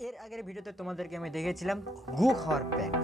এর আগের ভিডিওতে তোমাদেরকে আমি দেখেছিলাম গু খাওয়ার প্র্যাঙ্ক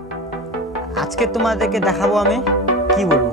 আজকে তোমাদেরকে দেখাবো আমি, কি বলব?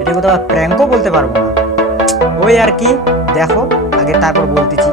এটা কোথাও প্র্যাঙ্কও বলতে পারব না। ওই আর কি, দেখো, আগে তারপর বলতেছি।